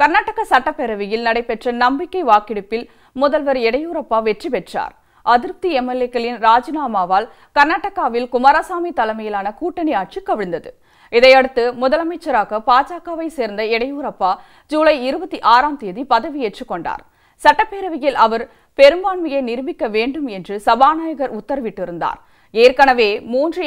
கர்நாடக சட்டப்பேரவையில் நடைபெற்ற நம்பிக்கை வாக்கெடுப்பில் முதல்வர் எடியூரப்பா வெற்றி பெற்றார். அதிருப்தி எம்எல்ஏக்களின் ராஜினாமாவால் கர்நாடகாவில் குமாரசாமி தலைமையிலான கூட்டணி ஆட்சி கவிழ்ந்தது. இதையடுத்து முதலமைச்சராக பாஜகவை சேர்ந்த எடியூரப்பா ஜூலை இருபத்தி ஆறாம் தேதி பதவியேற்றுக் கொண்டார். சட்டப்பேரவையில் அவர் பெரும்பான்மையை நிரூபிக்க வேண்டும் என்று சபாநாயகர் உத்தரவிட்டிருந்தார். ஏற்கனவே மூன்று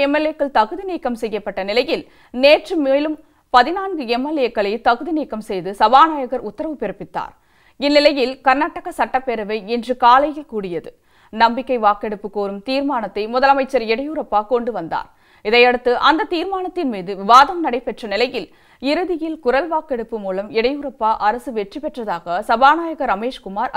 எம்எல்ஏக்கள் தகுதி நீக்கம் செய்யப்பட்ட நிலையில் நேற்று மேலும் பதினான்கு எம்எல்ஏக்களை தகுதி நீக்கம் செய்து சபாநாயகர் உத்தரவு பிறப்பித்தார். இந்நிலையில் கர்நாடக சட்டப்பேரவை இன்று காலையில் கூடியது. நம்பிக்கை வாக்கெடுப்பு கோரும் தீர்மானத்தை முதலமைச்சர் எடியூரப்பா கொண்டு வந்தார். இதையடுத்து அந்த தீர்மானத்தின் மீது விவாதம் நடைபெற்ற நிலையில் இறுதியில் குரல் வாக்கெடுப்பு மூலம் எடியூரப்பா அரசு வெற்றி பெற்றதாக சபாநாயகர் ரமேஷ்குமார்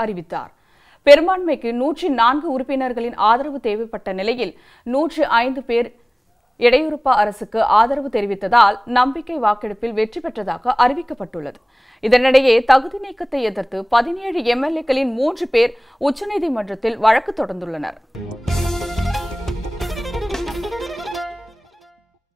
அறிவித்தார். பெரும்பான்மைக்கு நூற்றி நான்கு உறுப்பினர்களின் ஆதரவு தேவைப்பட்ட நிலையில் நூற்றி ஐந்து பேர் எடையூரப்பா அரசுக்கு ஆதரவு தெரிவித்ததால் நம்பிக்கை வாக்கெடுப்பில் வெற்றி பெற்றதாக அறிவிக்கப்பட்டுள்ளது. இதனிடையே தகுதி நீக்கத்தை எதிர்த்து பதினேழு எம்எல்ஏக்களின் மூன்று பேர் உச்சநீதிமன்றத்தில் வழக்கு தொடர்ந்துள்ளனர்.